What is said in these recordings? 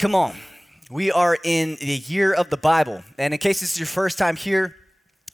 come on. We are in the year of the Bible. And in case this is your first time here,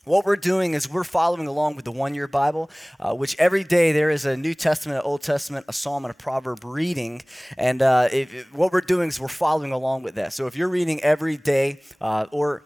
what we're doing is we're following along with the one year Bible, uh, which every day there is a New Testament, an Old Testament, a Psalm, and a proverb reading. And uh, what we're doing is we're following along with that. So if you're reading every day uh, or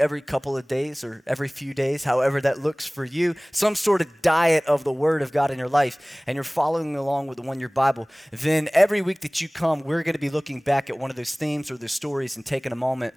every couple of days or every few days, however that looks for you, some sort of diet of the Word of God in your life, and you're following along with the one year Bible, then every week that you come, we're going to be looking back at one of those themes or those stories and taking a moment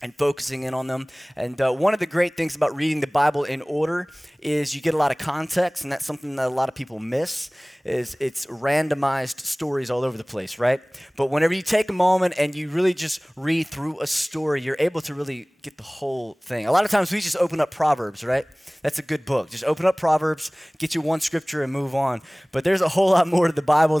and focusing in on them. And uh, one of the great things about reading the Bible in order is you get a lot of context, and that's something that a lot of people miss. Is it's randomized stories all over the place, right? But whenever you take a moment and you really just read through a story, you're able to really get the whole thing. A lot of times we just open up Proverbs, right? That's a good book. Just open up Proverbs, get you one scripture, and move on. But there's a whole lot more to the Bible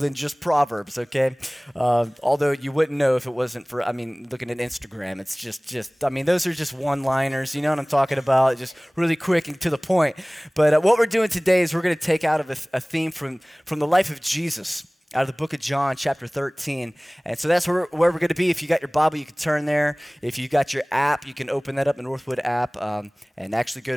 than just Proverbs, okay? Uh, although you wouldn't know if it wasn't for, I mean, looking at Instagram, it's just, just, I mean, those are just one-liners. You know what I'm talking about? Just really quick and to the point. But uh, what we're doing today is we're going to take out of a, a theme from from the life of Jesus out of the book of John, chapter 13. And so that's where, where we're going to be. If you got your Bible, you can turn there. If you got your app, you can open that up, the Northwood app, um, and actually go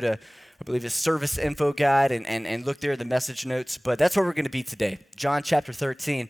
to I believe it's service info guide and, and, and look there the message notes. But that's where we're going to be today, John chapter 13.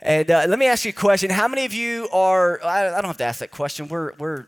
And uh, let me ask you a question. How many of you are, I, I don't have to ask that question. We're, we're,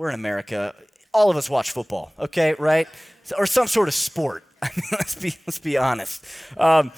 we're in America. All of us watch football, okay, right? Or some sort of sport. let's, be, let's be honest. Um,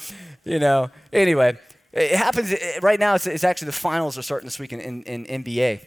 you know, anyway, it happens right now, it's, it's, actually the finals are starting this week in, in, in NBA.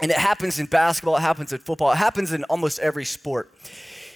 And it happens in basketball, it happens in football, it happens in almost every sport.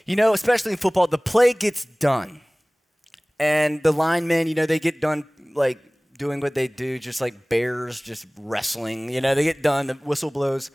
You know, especially in football, the play gets done. And the linemen, you know, they get done like doing what they do, just like bears, just wrestling. You know, they get done, the whistle blows.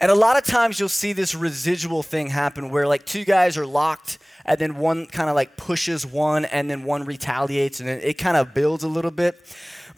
And a lot of times you'll see this residual thing happen where like two guys are locked and then one kind of like pushes one and then one retaliates and it kind of builds a little bit.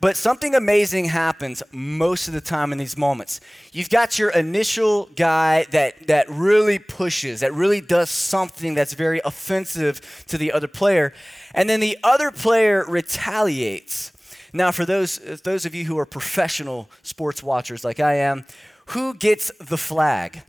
But something amazing happens most of the time in these moments. You've got your initial guy that, that really pushes, that really does something that's very offensive to the other player, and then the other player retaliates. Now, for those, those of you who are professional sports watchers like I am, who gets the flag?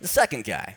The second guy.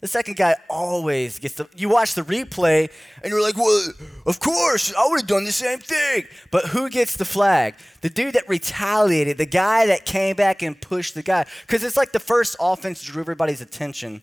The second guy always gets the. You watch the replay and you're like, well, of course, I would have done the same thing. But who gets the flag? The dude that retaliated, the guy that came back and pushed the guy. Because it's like the first offense drew everybody's attention,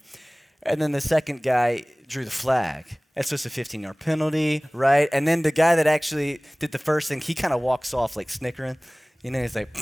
and then the second guy drew the flag. That's just a 15 yard penalty, right? And then the guy that actually did the first thing, he kind of walks off like snickering. You know, he's like,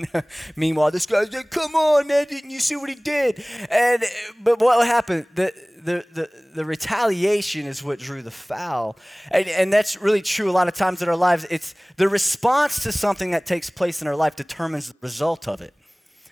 meanwhile, this guy's like, come on, man, didn't you see what he did? And, but what happened? The, the, the, the retaliation is what drew the foul. And, and that's really true a lot of times in our lives. It's the response to something that takes place in our life determines the result of it.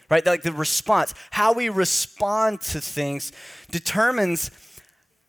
Right? Like the response, how we respond to things determines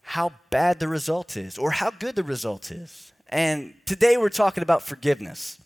how bad the result is or how good the result is. And today we're talking about forgiveness.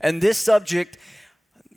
And this subject,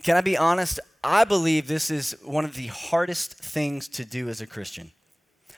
can I be honest? I believe this is one of the hardest things to do as a Christian.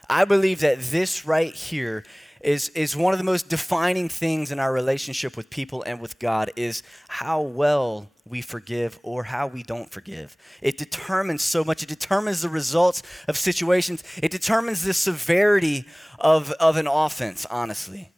I believe that this right here is, is one of the most defining things in our relationship with people and with God is how well we forgive or how we don't forgive. It determines so much. It determines the results of situations. It determines the severity of, of an offense, honestly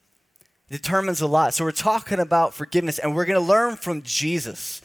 determines a lot. So we're talking about forgiveness, and we're going to learn from Jesus.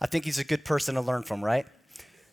I think he's a good person to learn from, right?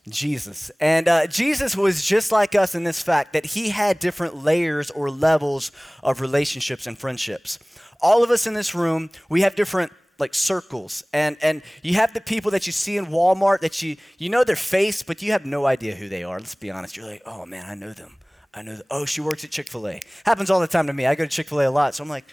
Jesus. And uh, Jesus was just like us in this fact that he had different layers or levels of relationships and friendships. All of us in this room, we have different like circles and and you have the people that you see in walmart that you you know their face but you have no idea who they are let's be honest you're like oh man i know them i know them. oh she works at chick-fil-a happens all the time to me i go to chick-fil-a a lot so i'm like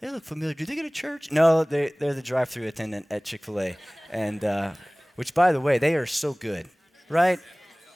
they look familiar. Do they go to church? No, they, they're the drive through attendant at Chick fil A. And, uh, which, by the way, they are so good, right?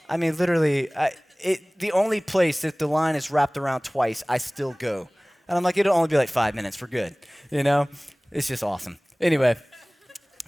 I mean, literally, I, it, the only place that the line is wrapped around twice, I still go. And I'm like, it'll only be like five minutes. We're good. You know? It's just awesome. Anyway,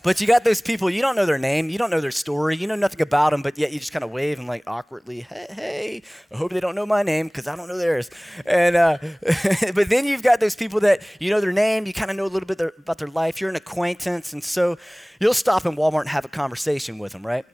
But you got those people, you don't know their name, you don't know their story, you know nothing about them, but yet you just kind of wave and like awkwardly, hey, hey, I hope they don't know my name because I don't know theirs. And uh, but then you've got those people that you know their name, you kind of know a little bit their, about their life, you're an acquaintance, and so you'll stop in Walmart and have a conversation with them, right?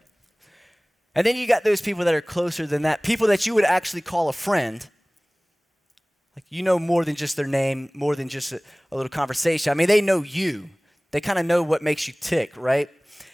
And then you got those people that are closer than that, people that you would actually call a friend. Like you know more than just their name, more than just a, a little conversation. I mean, they know you. They kind of know what makes you tick, right?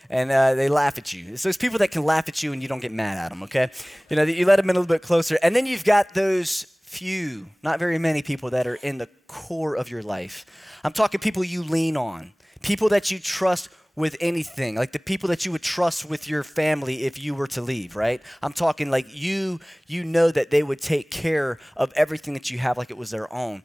And uh, they laugh at you. It's those people that can laugh at you and you don't get mad at them, okay? You know, you let them in a little bit closer. And then you've got those few, not very many people that are in the core of your life. I'm talking people you lean on, people that you trust with anything, like the people that you would trust with your family if you were to leave, right? I'm talking like you you know that they would take care of everything that you have like it was their own.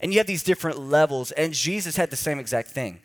And you have these different levels and Jesus had the same exact thing.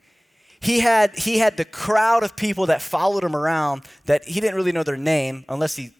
He had he had the crowd of people that followed him around that he didn't really know their name unless he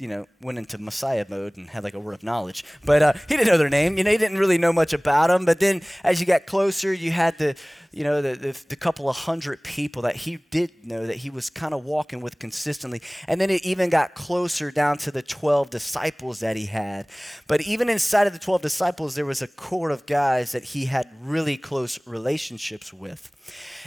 you know, went into Messiah mode and had like a word of knowledge. But uh, he didn't know their name. You know, he didn't really know much about them. But then as you got closer, you had the, you know, the, the, the couple of hundred people that he did know that he was kind of walking with consistently. And then it even got closer down to the 12 disciples that he had. But even inside of the 12 disciples, there was a core of guys that he had really close relationships with.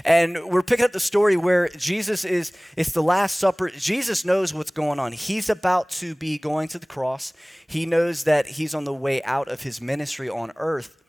And we're picking up the story where Jesus is, it's the Last Supper. Jesus knows what's going on. He's about to be going to the cross, he knows that he's on the way out of his ministry on earth.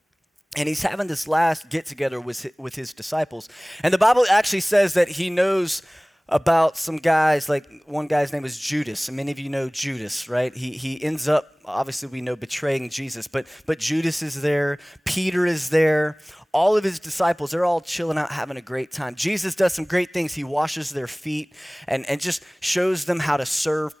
And he's having this last get together with, with his disciples. And the Bible actually says that he knows about some guys, like one guy's name is Judas. And many of you know Judas, right? He, he ends up, obviously, we know betraying Jesus, but, but Judas is there, Peter is there, all of his disciples, they're all chilling out, having a great time. Jesus does some great things. He washes their feet and, and just shows them how to serve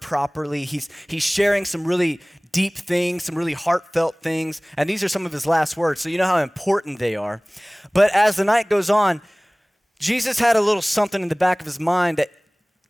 properly. He's, he's sharing some really deep things, some really heartfelt things. And these are some of his last words. So you know how important they are. But as the night goes on, Jesus had a little something in the back of his mind that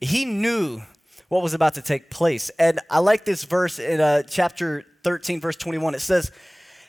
he knew what was about to take place. And I like this verse in uh, chapter 13, verse 21. It says,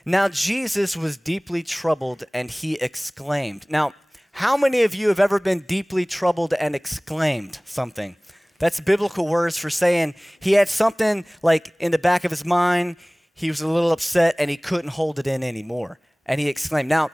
now Jesus was deeply troubled and he exclaimed. Now, how many of you have ever been deeply troubled and exclaimed something? That's biblical words for saying he had something like in the back of his mind, he was a little upset and he couldn't hold it in anymore. And he exclaimed. Now,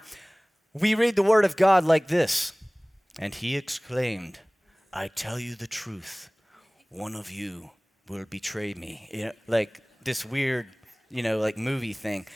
we read the word of God like this. And he exclaimed, I tell you the truth, one of you will betray me. You know, like this weird, you know, like movie thing.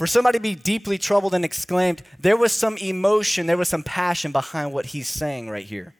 For somebody to be deeply troubled and exclaimed, there was some emotion, there was some passion behind what he's saying right here.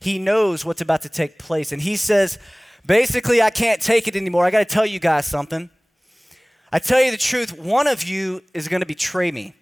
He knows what's about to take place. And he says, basically, I can't take it anymore. I got to tell you guys something. I tell you the truth, one of you is going to betray me.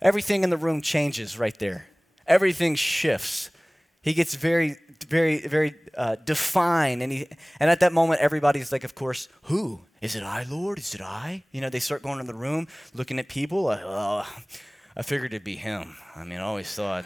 Everything in the room changes right there, everything shifts. He gets very, very, very uh, defined. And, he, and at that moment, everybody's like, of course, who? Is it I, Lord? Is it I? You know, they start going in the room, looking at people. Oh, I figured it'd be him. I mean, I always thought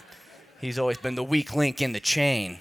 he's always been the weak link in the chain,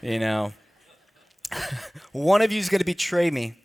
you know. One of you is going to betray me.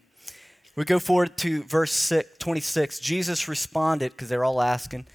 We go forward to verse six, 26. Jesus responded, because they're all asking,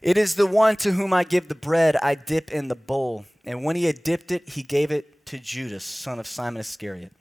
It is the one to whom I give the bread I dip in the bowl. And when he had dipped it, he gave it to Judas, son of Simon Iscariot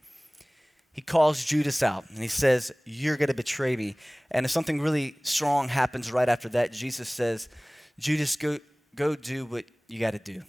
he calls Judas out and he says, You're going to betray me. And if something really strong happens right after that, Jesus says, Judas, go, go do what you got to do.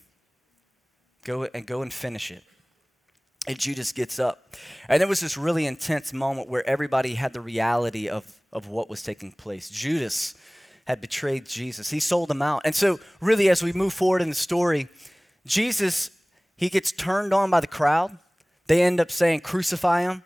Go and go and finish it. And Judas gets up. And there was this really intense moment where everybody had the reality of, of what was taking place. Judas had betrayed Jesus, he sold him out. And so, really, as we move forward in the story, Jesus, he gets turned on by the crowd. They end up saying, Crucify him.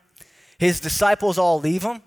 His disciples all leave him.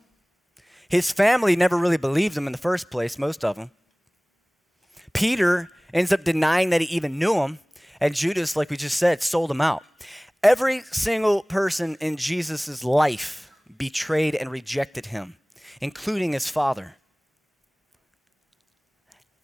His family never really believed him in the first place, most of them. Peter ends up denying that he even knew him, and Judas, like we just said, sold him out. Every single person in Jesus' life betrayed and rejected him, including his father.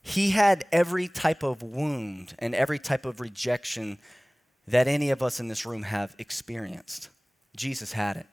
He had every type of wound and every type of rejection that any of us in this room have experienced. Jesus had it.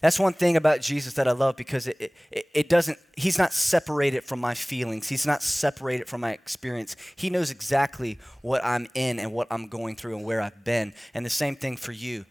That's one thing about Jesus that I love because it, it, it, doesn't, he's not separated from my feelings. He's not separated from my experience. He knows exactly what I'm in and what I'm going through and where I've been. And the same thing for you.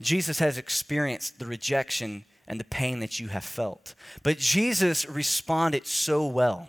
Jesus has experienced the rejection and the pain that you have felt. But Jesus responded so well.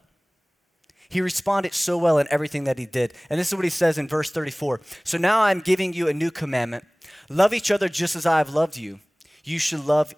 He responded so well in everything that he did. And this is what he says in verse 34 So now I'm giving you a new commandment love each other just as I have loved you. You should love,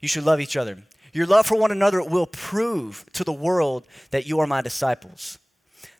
you should love each other. Your love for one another will prove to the world that you are my disciples.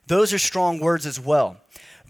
Those are strong words as well.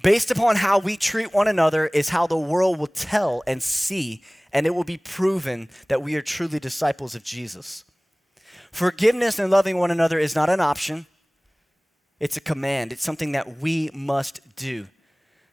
Based upon how we treat one another is how the world will tell and see, and it will be proven that we are truly disciples of Jesus. Forgiveness and loving one another is not an option, it's a command. It's something that we must do.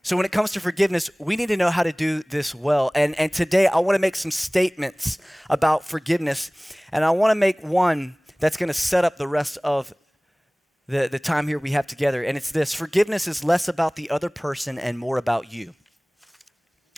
So, when it comes to forgiveness, we need to know how to do this well. And, and today, I want to make some statements about forgiveness. And I want to make one that's going to set up the rest of the, the time here we have together. And it's this forgiveness is less about the other person and more about you.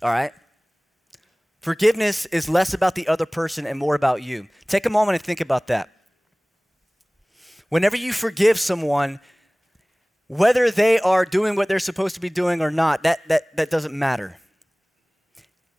All right? Forgiveness is less about the other person and more about you. Take a moment and think about that. Whenever you forgive someone, whether they are doing what they're supposed to be doing or not, that, that, that doesn't matter.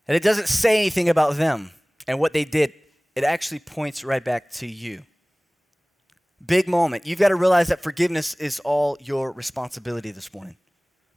And it doesn't say anything about them and what they did. It actually points right back to you. Big moment. You've got to realize that forgiveness is all your responsibility this morning.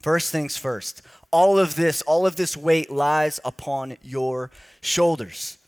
First things first. All of this, all of this weight lies upon your shoulders.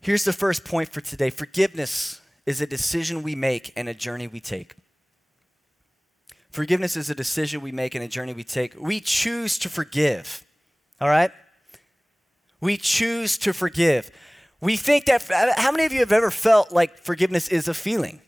Here's the first point for today forgiveness is a decision we make and a journey we take. Forgiveness is a decision we make and a journey we take. We choose to forgive, all right? We choose to forgive. We think that, how many of you have ever felt like forgiveness is a feeling?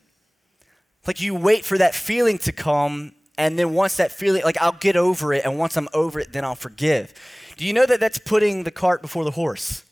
Like you wait for that feeling to come, and then once that feeling, like I'll get over it, and once I'm over it, then I'll forgive. Do you know that that's putting the cart before the horse?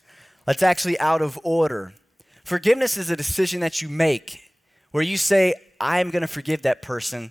That's actually out of order. Forgiveness is a decision that you make where you say, I'm going to forgive that person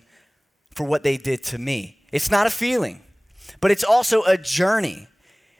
for what they did to me. It's not a feeling, but it's also a journey.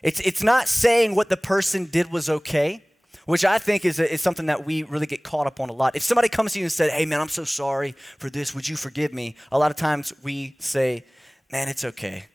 It's, it's not saying what the person did was okay, which I think is, a, is something that we really get caught up on a lot. If somebody comes to you and said, Hey, man, I'm so sorry for this, would you forgive me? A lot of times we say, Man, it's okay.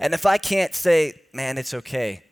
And if I can't say, Man, it's okay,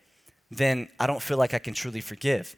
then I don't feel like I can truly forgive.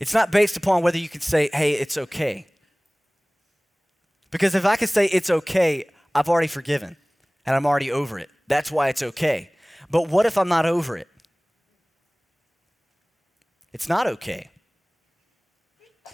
It's not based upon whether you can say, Hey, it's okay. Because if I can say it's okay, I've already forgiven and I'm already over it. That's why it's okay. But what if I'm not over it? It's not okay.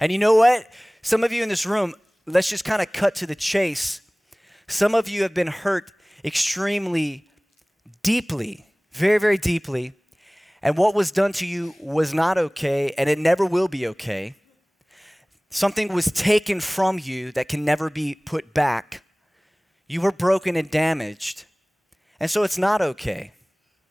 And you know what? Some of you in this room, let's just kind of cut to the chase. Some of you have been hurt extremely deeply, very, very deeply. And what was done to you was not okay, and it never will be okay. Something was taken from you that can never be put back. You were broken and damaged. And so it's not okay.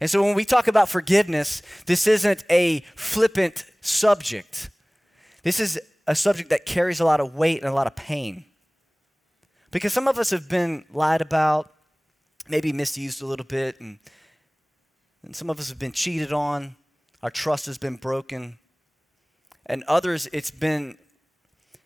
And so when we talk about forgiveness, this isn't a flippant subject. This is a subject that carries a lot of weight and a lot of pain. Because some of us have been lied about, maybe misused a little bit, and, and some of us have been cheated on. Our trust has been broken and others, it's been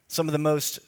some of the most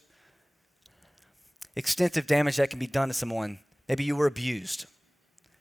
extensive damage that can be done to someone. Maybe you were abused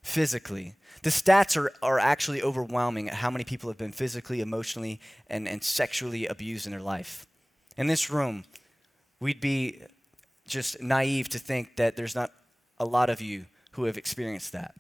physically. The stats are, are actually overwhelming at how many people have been physically, emotionally, and, and sexually abused in their life. In this room, we'd be just naive to think that there's not a lot of you who have experienced that.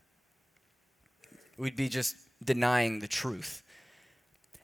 We'd be just denying the truth.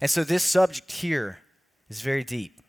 And so, this subject here is very deep,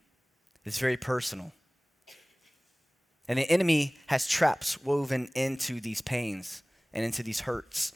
it's very personal. And the enemy has traps woven into these pains and into these hurts.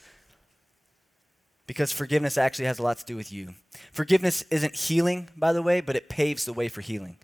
Because forgiveness actually has a lot to do with you. Forgiveness isn't healing, by the way, but it paves the way for healing.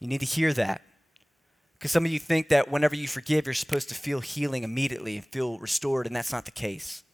You need to hear that. Because some of you think that whenever you forgive, you're supposed to feel healing immediately and feel restored, and that's not the case.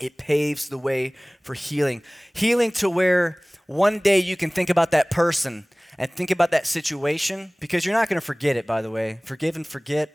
It paves the way for healing. Healing to where one day you can think about that person and think about that situation because you're not going to forget it, by the way. Forgive and forget,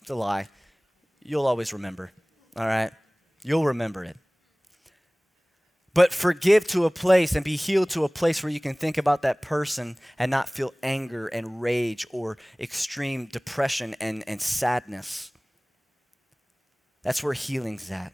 it's a lie. You'll always remember, all right? You'll remember it. but forgive to a place and be healed to a place where you can think about that person and not feel anger and rage or extreme depression and, and sadness. That's where healing's at.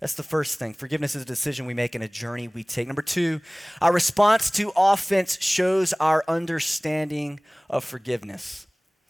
That's the first thing. Forgiveness is a decision we make and a journey we take. Number two, our response to offense shows our understanding of forgiveness.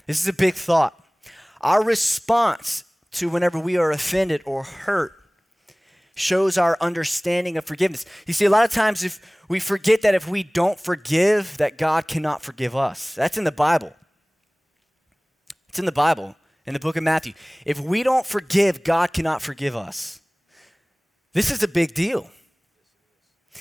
This is a big thought. Our response to whenever we are offended or hurt shows our understanding of forgiveness. You see, a lot of times if we forget that if we don't forgive, that God cannot forgive us. That's in the Bible. It's in the Bible, in the book of Matthew. If we don't forgive, God cannot forgive us. This is a big deal.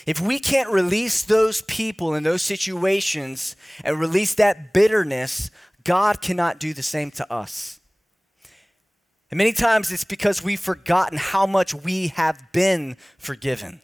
If we can't release those people in those situations and release that bitterness, God cannot do the same to us. And many times it's because we've forgotten how much we have been forgiven.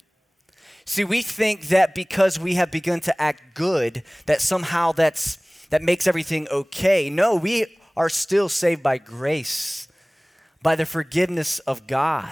See, we think that because we have begun to act good, that somehow that's, that makes everything okay. No, we are still saved by grace, by the forgiveness of God.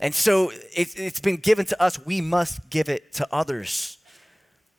And so it, it's been given to us, we must give it to others.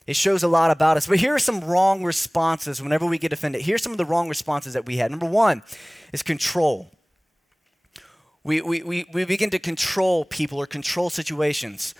It shows a lot about us. But here are some wrong responses whenever we get offended. Here's some of the wrong responses that we had. Number one is control. We, we, we, we begin to control people or control situations.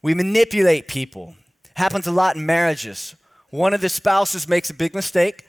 We manipulate people. Happens a lot in marriages. One of the spouses makes a big mistake,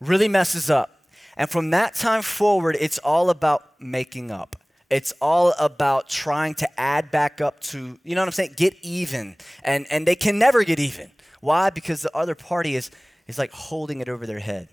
really messes up. And from that time forward, it's all about making up. It's all about trying to add back up to, you know what I'm saying? Get even. And, and they can never get even. Why? Because the other party is, is like holding it over their head.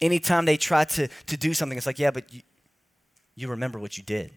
Anytime they try to, to do something, it's like, yeah, but you, you remember what you did.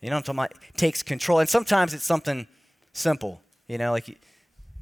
You know what I'm talking about? It takes control. And sometimes it's something simple, you know, like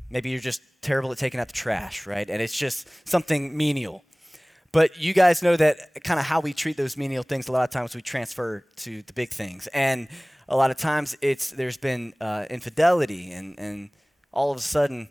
maybe you're just terrible at taking out the trash, right? And it's just something menial. But you guys know that kind of how we treat those menial things, a lot of times we transfer to the big things. And a lot of times it's there's been uh, infidelity, and, and all of a sudden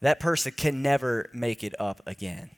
that person can never make it up again.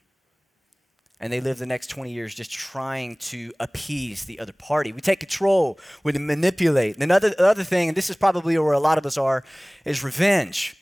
And they live the next 20 years just trying to appease the other party. We take control, we manipulate. And another, other thing, and this is probably where a lot of us are, is revenge.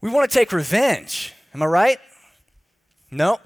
We want to take revenge. Am I right? No.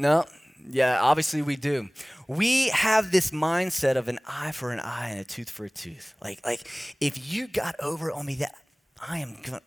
No, yeah, obviously we do. We have this mindset of an eye for an eye and a tooth for a tooth. Like, like if you got over on me, that I am gonna,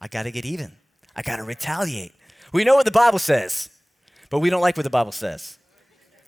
I got to get even. I got to retaliate. We know what the Bible says, but we don't like what the Bible says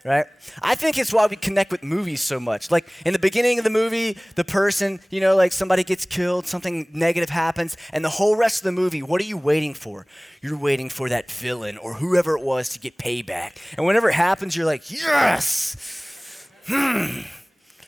right? I think it's why we connect with movies so much. Like in the beginning of the movie, the person, you know, like somebody gets killed, something negative happens, and the whole rest of the movie, what are you waiting for? You're waiting for that villain or whoever it was to get payback. And whenever it happens, you're like, yes! Hmm.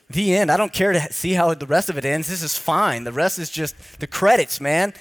The end. I don't care to see how the rest of it ends. This is fine. The rest is just the credits, man.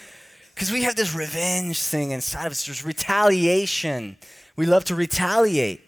Because we have this revenge thing inside of us. There's retaliation. We love to retaliate.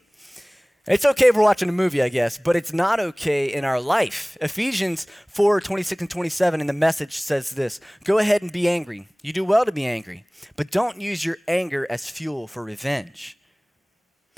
It's okay if we're watching a movie, I guess, but it's not okay in our life. Ephesians 4 26 and 27 in the message says this Go ahead and be angry. You do well to be angry, but don't use your anger as fuel for revenge.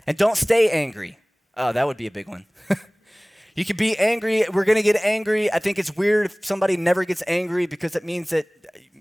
And don't stay angry. Oh, that would be a big one. you can be angry. We're going to get angry. I think it's weird if somebody never gets angry because it means that,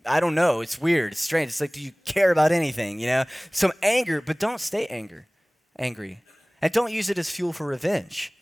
I don't know, it's weird. It's strange. It's like, do you care about anything, you know? Some anger, but don't stay anger, angry. And don't use it as fuel for revenge.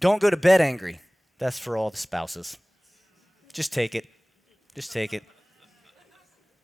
Don't go to bed angry. That's for all the spouses. Just take it. Just take it.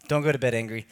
Don't go to bed angry.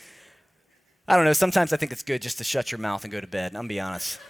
I don't know. Sometimes I think it's good just to shut your mouth and go to bed. I'm be honest.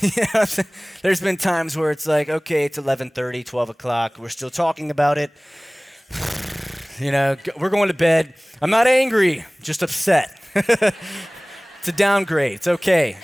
there's been times where it's like, okay, it's 11:30, 12 o'clock. We're still talking about it. you know, we're going to bed. I'm not angry, just upset. It's a downgrade. It's okay.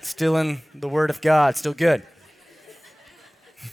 Still in the Word of God, still good.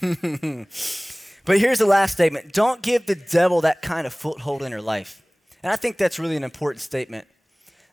but here's the last statement don't give the devil that kind of foothold in your life. And I think that's really an important statement.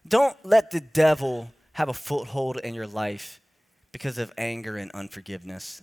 Don't let the devil have a foothold in your life because of anger and unforgiveness.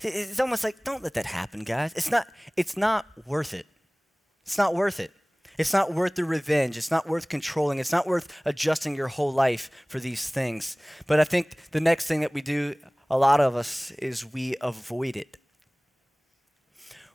It's almost like don't let that happen, guys. It's not it's not worth it. It's not worth it. It's not worth the revenge. It's not worth controlling. It's not worth adjusting your whole life for these things. But I think the next thing that we do, a lot of us, is we avoid it.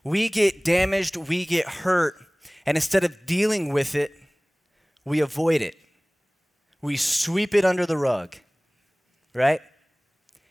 We get damaged, we get hurt, and instead of dealing with it, we avoid it. We sweep it under the rug, right?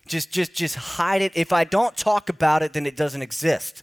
Just, just, just hide it. If I don't talk about it, then it doesn't exist.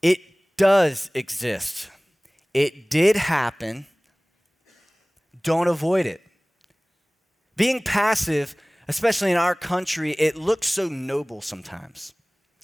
It does exist. It did happen. Don't avoid it. Being passive, especially in our country, it looks so noble sometimes.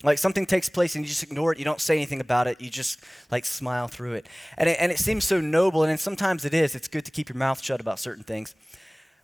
Like something takes place and you just ignore it, you don't say anything about it, you just like smile through it. And it, and it seems so noble, and sometimes it is. It's good to keep your mouth shut about certain things.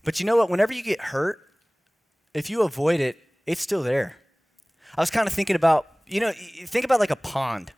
But you know what? Whenever you get hurt, if you avoid it, it's still there. I was kind of thinking about, you know, think about like a pond.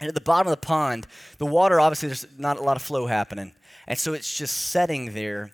And at the bottom of the pond, the water, obviously, there's not a lot of flow happening. And so it's just setting there.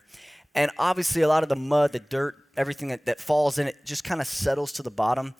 And obviously, a lot of the mud, the dirt, everything that, that falls in it just kind of settles to the bottom.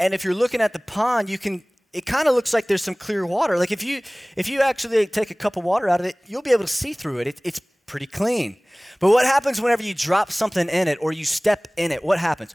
And if you're looking at the pond, you can it kind of looks like there's some clear water. Like if you if you actually take a cup of water out of it, you'll be able to see through it. it it's pretty clean. But what happens whenever you drop something in it or you step in it? What happens?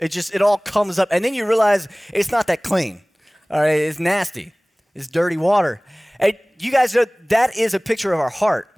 It just it all comes up and then you realize it's not that clean. All right, it's nasty. It's dirty water. And you guys know that is a picture of our heart.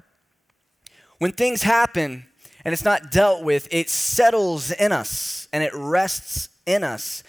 When things happen and it's not dealt with, it settles in us and it rests in us.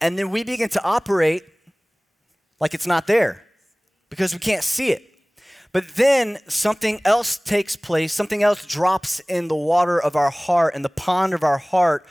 And then we begin to operate like it's not there because we can't see it. But then something else takes place, something else drops in the water of our heart, in the pond of our heart,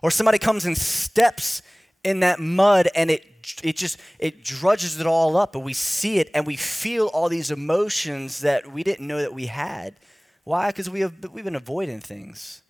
or somebody comes and steps in that mud and it it just it drudges it all up and we see it and we feel all these emotions that we didn't know that we had. Why? Because we have we've been avoiding things.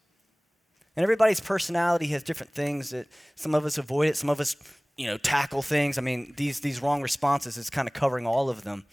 And everybody's personality has different things that some of us avoid it some of us you know tackle things. I mean these these wrong responses is kind of covering all of them.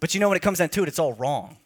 But you know when it comes down to it it's all wrong.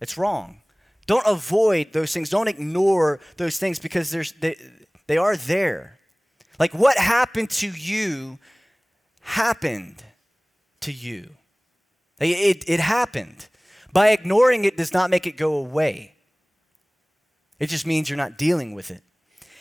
It's wrong. Don't avoid those things. Don't ignore those things because there's they, they are there like what happened to you happened to you. It, it, happened. By ignoring it does not make it go away. It just means you're not dealing with it.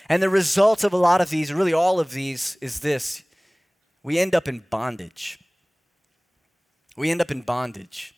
And the result of a lot of these, really all of these, is this we end up in bondage. We end up in bondage.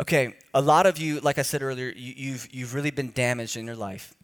Okay, a lot of you, like I said earlier, you, you've, you've really been damaged in your life.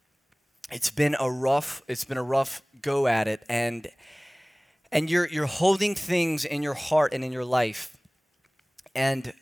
It's been a rough, it's been a rough go at it, and and you're you're holding things in your heart and in your life. And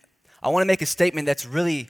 I want to make a statement that's really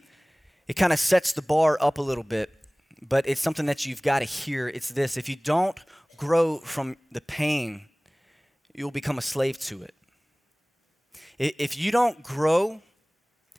it kind of sets the bar up a little bit, but it's something that you've got to hear. It's this if you don't grow from the pain, you'll become a slave to it. If you don't grow,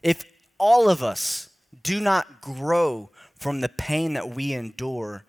if all of us do not grow from the pain that we endure,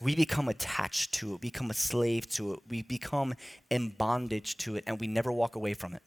we become attached to it, become a slave to it, we become in bondage to it, and we never walk away from it.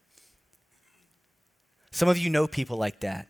Some of you know people like that.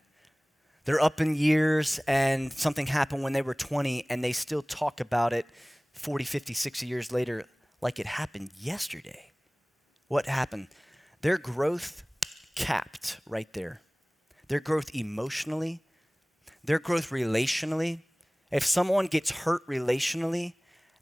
They're up in years and something happened when they were 20 and they still talk about it 40, 50, 60 years later like it happened yesterday. What happened? Their growth capped right there their growth emotionally, their growth relationally. If someone gets hurt relationally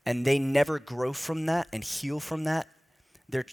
and they never grow from that and heal from that,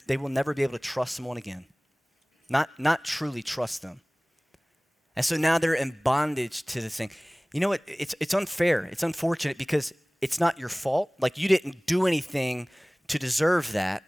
they will never be able to trust someone again. Not, not truly trust them. And so now they're in bondage to this thing. You know what? It's, it's unfair. It's unfortunate because it's not your fault. Like you didn't do anything to deserve that,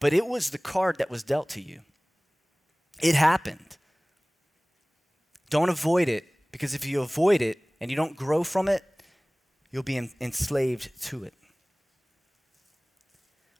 but it was the card that was dealt to you. It happened. Don't avoid it because if you avoid it and you don't grow from it, you'll be enslaved to it.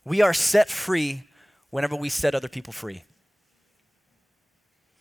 We are set free whenever we set other people free.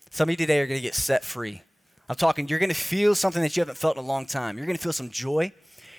Some of you today are going to get set free. I'm talking, you're going to feel something that you haven't felt in a long time. You're going to feel some joy.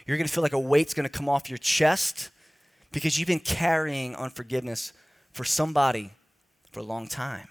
You're going to feel like a weight's going to come off your chest because you've been carrying unforgiveness for somebody for a long time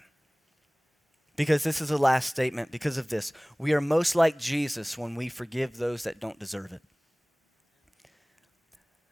because this is the last statement because of this. We are most like Jesus when we forgive those that don't deserve it.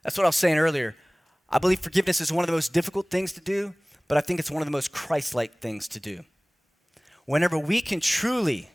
That's what I was saying earlier. I believe forgiveness is one of the most difficult things to do, but I think it's one of the most Christ like things to do. Whenever we can truly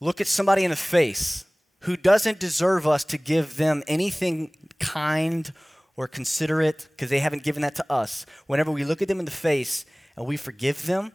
look at somebody in the face who doesn't deserve us to give them anything kind or considerate because they haven't given that to us, whenever we look at them in the face and we forgive them,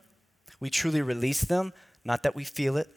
we truly release them, not that we feel it,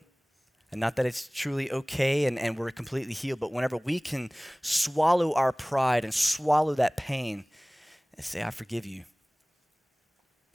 and not that it's truly okay and, and we're completely healed, but whenever we can swallow our pride and swallow that pain and say, I forgive you.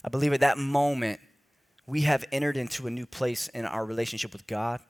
I believe at that moment, we have entered into a new place in our relationship with God.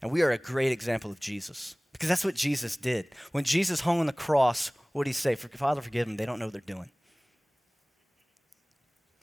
And we are a great example of Jesus because that's what Jesus did. When Jesus hung on the cross, what did he say? Father, forgive them. They don't know what they're doing.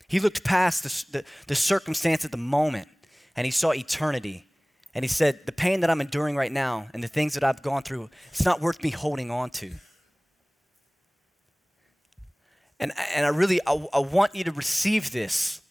He looked past the, the, the circumstance at the moment and he saw eternity. And he said, The pain that I'm enduring right now and the things that I've gone through, it's not worth me holding on to. And, and I really, I, I want you to receive this.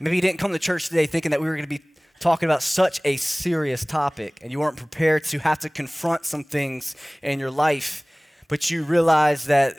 Maybe you didn't come to church today thinking that we were going to be talking about such a serious topic and you weren't prepared to have to confront some things in your life, but you realize that,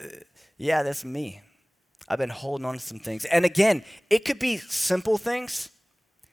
yeah, that's me. I've been holding on to some things. And again, it could be simple things.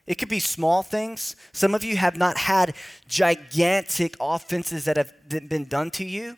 It could be small things. Some of you have not had gigantic offenses that have been done to you,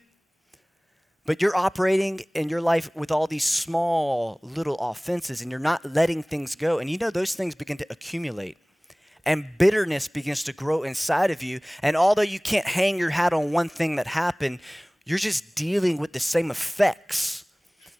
but you're operating in your life with all these small little offenses and you're not letting things go. And you know, those things begin to accumulate and bitterness begins to grow inside of you. And although you can't hang your hat on one thing that happened, you're just dealing with the same effects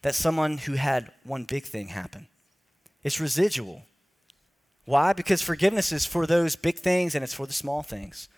that someone who had one big thing happen. It's residual. Why? Because forgiveness is for those big things and it's for the small things.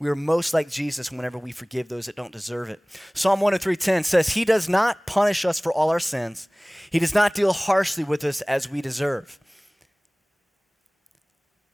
We are most like Jesus whenever we forgive those that don't deserve it. Psalm 103:10 says, "He does not punish us for all our sins. He does not deal harshly with us as we deserve."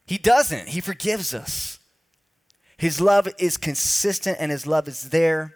He doesn't. He forgives us. His love is consistent and his love is there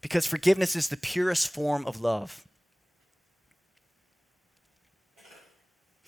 because forgiveness is the purest form of love.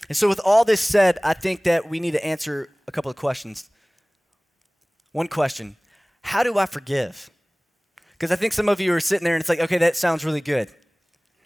And so, with all this said, I think that we need to answer a couple of questions. One question How do I forgive? Because I think some of you are sitting there and it's like, okay, that sounds really good.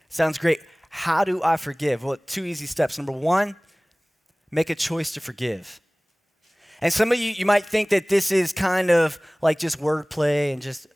Sounds great. How do I forgive? Well, two easy steps. Number one, make a choice to forgive. And some of you, you might think that this is kind of like just wordplay and just,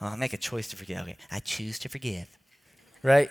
oh, make a choice to forgive. Okay, I choose to forgive, right?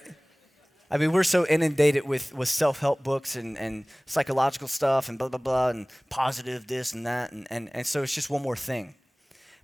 I mean, we're so inundated with, with self help books and, and psychological stuff and blah, blah, blah, and positive this and that. And, and, and so it's just one more thing.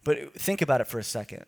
But think about it for a second.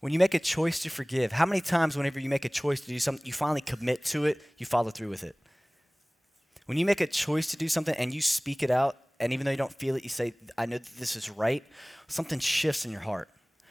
When you make a choice to forgive, how many times, whenever you make a choice to do something, you finally commit to it, you follow through with it? When you make a choice to do something and you speak it out, and even though you don't feel it, you say, I know that this is right, something shifts in your heart,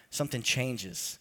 something changes.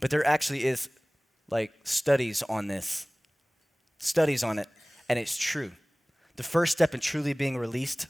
But there actually is like studies on this, studies on it, and it's true. The first step in truly being released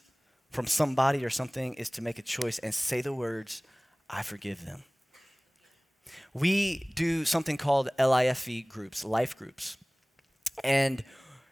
from somebody or something is to make a choice and say the words, I forgive them. We do something called LIFE groups, life groups. And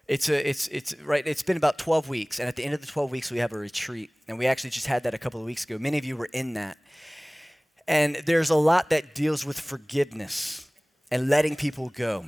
it's a, it's it's right it's been about 12 weeks and at the end of the 12 weeks we have a retreat and we actually just had that a couple of weeks ago many of you were in that and there's a lot that deals with forgiveness and letting people go.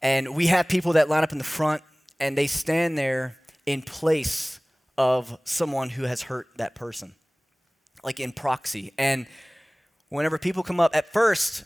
And we have people that line up in the front and they stand there in place of someone who has hurt that person, like in proxy. And whenever people come up, at first,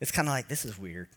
it's kind of like, this is weird.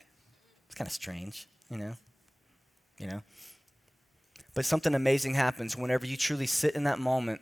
It's kind of strange, you know? You know? But something amazing happens whenever you truly sit in that moment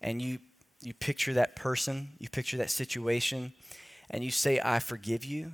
and you you picture that person, you picture that situation, and you say, I forgive you,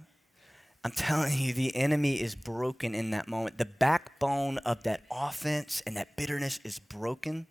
I'm telling you, the enemy is broken in that moment. The backbone of that offense and that bitterness is broken.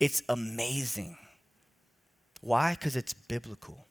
It's amazing. Why? Because it's biblical.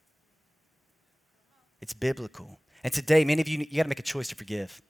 It's biblical. And today, many of you, you got to make a choice to forgive.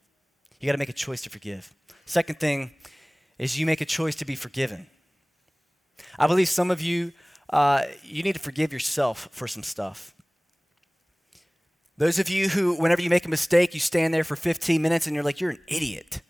You got to make a choice to forgive. Second thing is you make a choice to be forgiven. I believe some of you uh, you need to forgive yourself for some stuff. Those of you who, whenever you make a mistake, you stand there for 15 minutes and you're like, you're an idiot.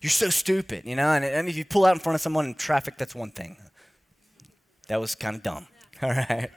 You're so stupid, you know? And, and if you pull out in front of someone in traffic, that's one thing. That was kind of dumb, all right?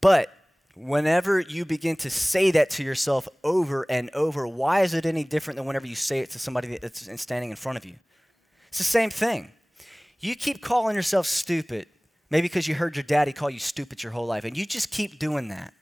but whenever you begin to say that to yourself over and over, why is it any different than whenever you say it to somebody that's standing in front of you? It's the same thing. You keep calling yourself stupid Maybe because you heard your daddy call you stupid your whole life, and you just keep doing that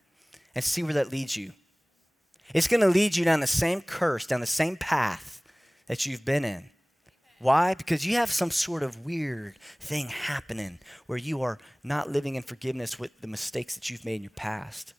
and see where that leads you. It's going to lead you down the same curse, down the same path that you've been in. Why? Because you have some sort of weird thing happening where you are not living in forgiveness with the mistakes that you've made in your past.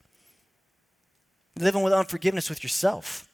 Living with unforgiveness with yourself.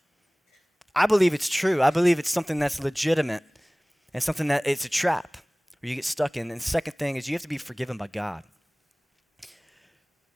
I believe it's true. I believe it's something that's legitimate and something that it's a trap where you get stuck in. And the second thing is you have to be forgiven by God.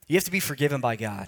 You have to be forgiven by God.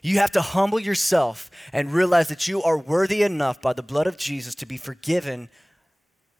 You have to humble yourself and realize that you are worthy enough by the blood of Jesus to be forgiven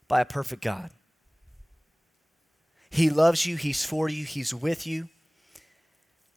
by a perfect God. He loves you, He's for you, He's with you.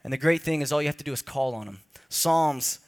And the great thing is, all you have to do is call on Him. Psalms,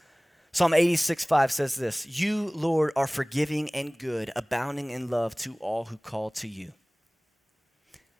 Psalm 86 5 says this You, Lord, are forgiving and good, abounding in love to all who call to you.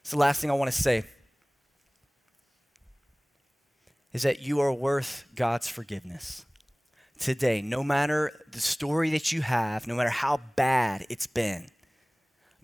It's the last thing I want to say is that you are worth God's forgiveness. Today, no matter the story that you have, no matter how bad it's been,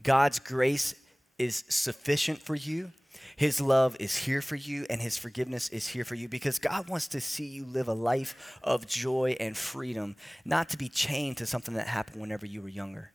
God's grace is sufficient for you. His love is here for you, and His forgiveness is here for you because God wants to see you live a life of joy and freedom, not to be chained to something that happened whenever you were younger.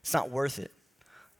It's not worth it.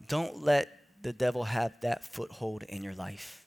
Don't let the devil have that foothold in your life.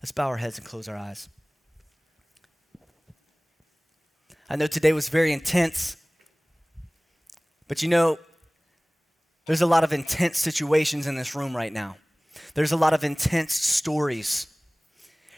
Let's bow our heads and close our eyes. I know today was very intense, but you know, there's a lot of intense situations in this room right now. There's a lot of intense stories,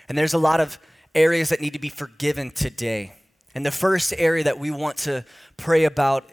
and there's a lot of areas that need to be forgiven today. And the first area that we want to pray about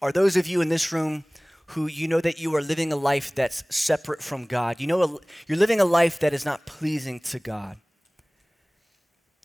are those of you in this room who you know that you are living a life that's separate from God. You know, you're living a life that is not pleasing to God.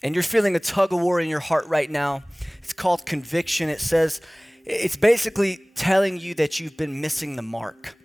And you're feeling a tug of war in your heart right now. It's called conviction. It says, it's basically telling you that you've been missing the mark.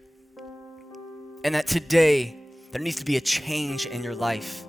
And that today, there needs to be a change in your life.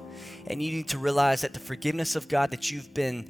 And you need to realize that the forgiveness of God that you've been,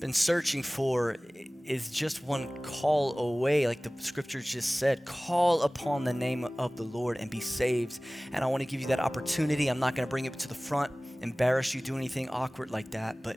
been searching for is just one call away, like the scriptures just said. Call upon the name of the Lord and be saved. And I want to give you that opportunity. I'm not going to bring it to the front, embarrass you, do anything awkward like that, but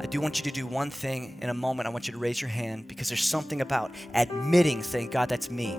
I do want you to do one thing in a moment. I want you to raise your hand because there's something about admitting, saying, God, that's me.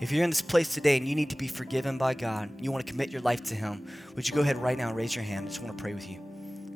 If you're in this place today and you need to be forgiven by God, you want to commit your life to Him, would you go ahead right now and raise your hand? I just want to pray with you.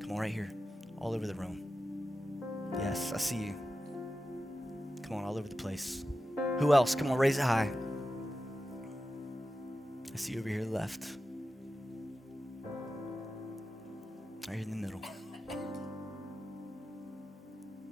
Come on, right here, all over the room. Yes, I see you. Come on, all over the place. Who else? Come on, raise it high. I see you over here left. Right here in the middle.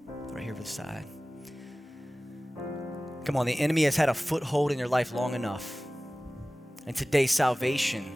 Right here over the side. Come on, the enemy has had a foothold in your life long enough. And today, salvation,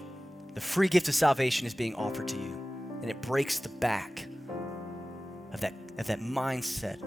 the free gift of salvation is being offered to you. And it breaks the back of that, of that mindset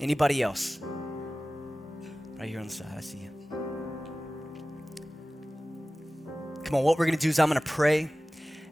Anybody else? Right here on the side, I see you. Come on, what we're gonna do is I'm gonna pray.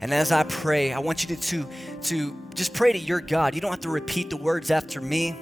And as I pray, I want you to, to, to just pray to your God. You don't have to repeat the words after me,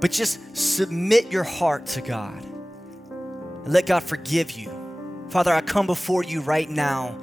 but just submit your heart to God and let God forgive you. Father, I come before you right now,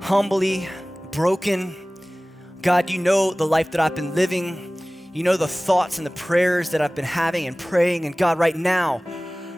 humbly, broken. God, you know the life that I've been living. You know the thoughts and the prayers that I've been having and praying. And God, right now,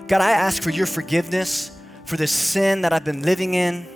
God, I ask for your forgiveness for the sin that I've been living in.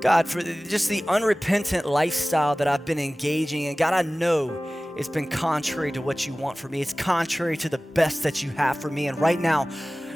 God, for just the unrepentant lifestyle that I've been engaging in. God, I know it's been contrary to what you want for me. It's contrary to the best that you have for me. And right now,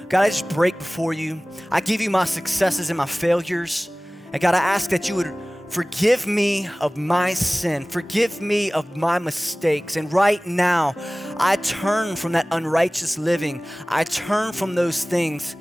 God, I just break before you. I give you my successes and my failures. And God, I ask that you would Forgive me of my sin. Forgive me of my mistakes. And right now, I turn from that unrighteous living. I turn from those things.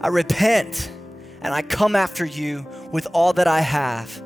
I repent and I come after you with all that I have.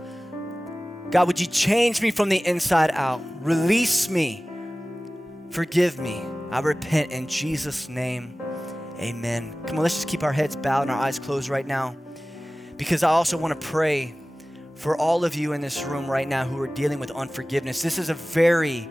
God, would you change me from the inside out? Release me. Forgive me. I repent in Jesus' name. Amen. Come on, let's just keep our heads bowed and our eyes closed right now because I also want to pray for all of you in this room right now who are dealing with unforgiveness. This is a very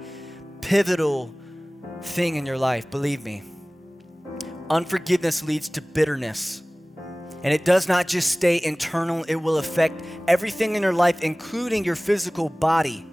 pivotal thing in your life, believe me. Unforgiveness leads to bitterness. And it does not just stay internal, it will affect everything in your life, including your physical body.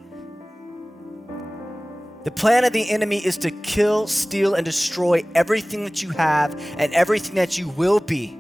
The plan of the enemy is to kill, steal, and destroy everything that you have and everything that you will be.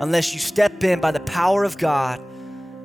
Unless you step in by the power of God,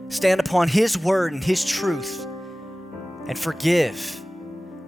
stand upon His word and His truth, and forgive.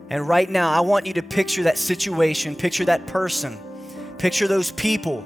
And right now, I want you to picture that situation, picture that person, picture those people.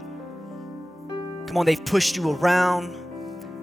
Come on, they've pushed you around,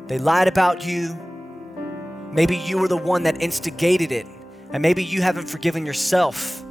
they lied about you. Maybe you were the one that instigated it and maybe you haven't forgiven yourself.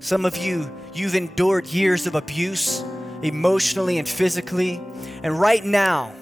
Some of you, you've endured years of abuse, emotionally and physically. And right now,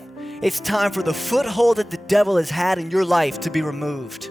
it's time for the foothold that the devil has had in your life to be removed.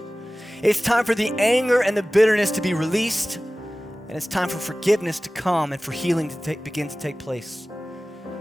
It's time for the anger and the bitterness to be released. And it's time for forgiveness to come and for healing to take, begin to take place.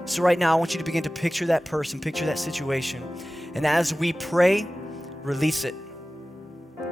So, right now, I want you to begin to picture that person, picture that situation. And as we pray, release it.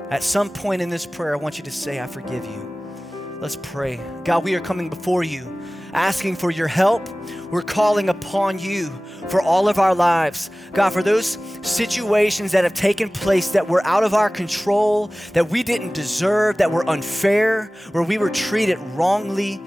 At some point in this prayer, I want you to say, I forgive you. Let's pray. God, we are coming before you, asking for your help. We're calling upon you for all of our lives. God, for those situations that have taken place that were out of our control, that we didn't deserve, that were unfair, where we were treated wrongly.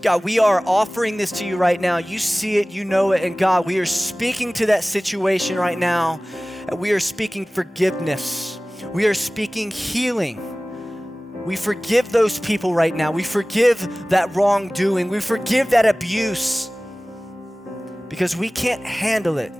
God, we are offering this to you right now. You see it, you know it, and God, we are speaking to that situation right now. We are speaking forgiveness. We are speaking healing. We forgive those people right now. We forgive that wrongdoing. We forgive that abuse because we can't handle it.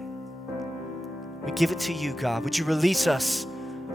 We give it to you, God. Would you release us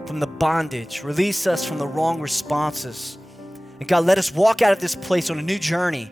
from the bondage, release us from the wrong responses? And God, let us walk out of this place on a new journey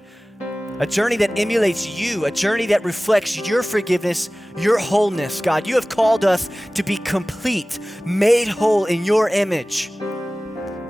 a journey that emulates you, a journey that reflects your forgiveness, your wholeness. God, you have called us to be complete, made whole in your image.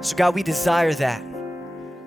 So, God, we desire that.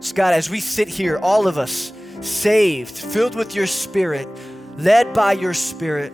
So, God, as we sit here, all of us, saved, filled with your spirit, led by your spirit,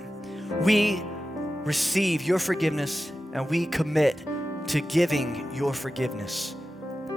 we receive your forgiveness and we commit to giving your forgiveness,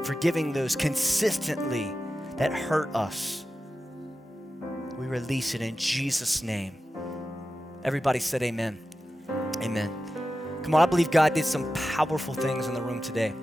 forgiving those consistently that hurt us we release it in Jesus' name. Everybody said amen. Amen. Come on, I believe God did some powerful things in the room today.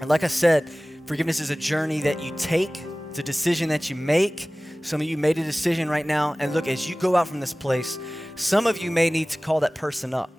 And like I said, forgiveness is a journey that you take, it's a decision that you make. Some of you made a decision right now. And look, as you go out from this place, some of you may need to call that person up.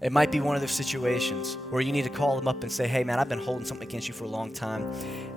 It might be one of those situations where you need to call them up and say, hey, man, I've been holding something against you for a long time,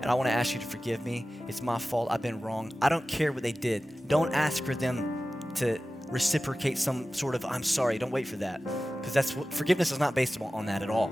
and I want to ask you to forgive me. It's my fault. I've been wrong. I don't care what they did. Don't ask for them to reciprocate some sort of, I'm sorry. Don't wait for that. Because that's forgiveness is not based on that at all.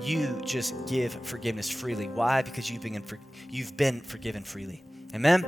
You just give forgiveness freely. Why? Because you've been, you've been forgiven freely. Amen?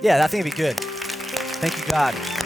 Yeah, I think it'd be good. Thank you, God.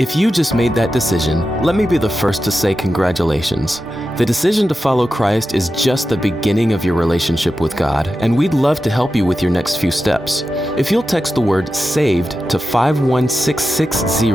If you just made that decision, let me be the first to say congratulations. The decision to follow Christ is just the beginning of your relationship with God, and we'd love to help you with your next few steps. If you'll text the word SAVED to 51660,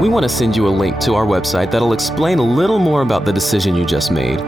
we want to send you a link to our website that'll explain a little more about the decision you just made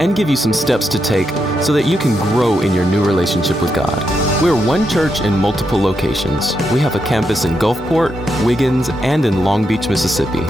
and give you some steps to take so that you can grow in your new relationship with God. We're one church in multiple locations. We have a campus in Gulfport, Wiggins, and in Long Beach, Mississippi.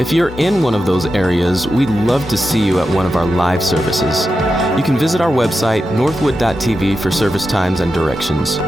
If you're in one of those areas, we'd love to see you at one of our live services. You can visit our website, northwood.tv, for service times and directions.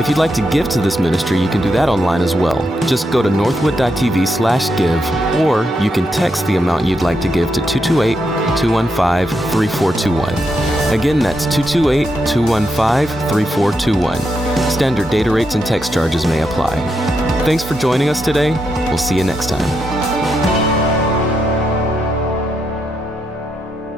If you'd like to give to this ministry, you can do that online as well. Just go to northwood.tv slash give, or you can text the amount you'd like to give to 228 215 3421. Again, that's 228 215 3421. Standard data rates and text charges may apply. Thanks for joining us today. We'll see you next time.